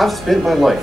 I've spent my life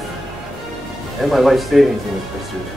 and my life savings in this pursuit.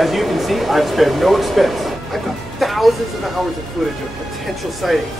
As you can see, I've spent no expense. I've got thousands of hours of footage of potential sightings.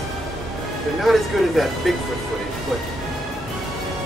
They're not as good as that Bigfoot footage, but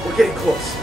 we're getting close.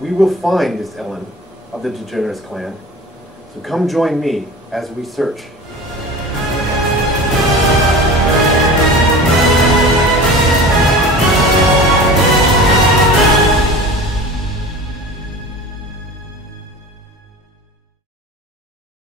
We will find this Ellen of the DeGeneres clan. So come join me as we search